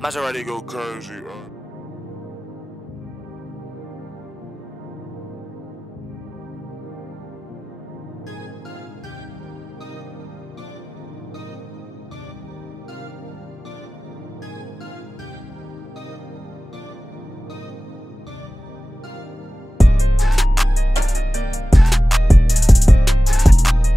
Maserati go crazy. Uh.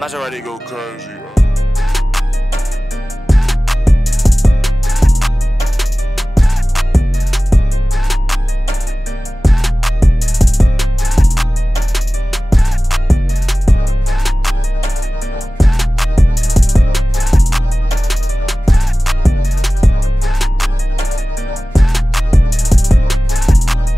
Maserati go crazy.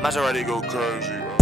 Maserati go crazy.